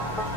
you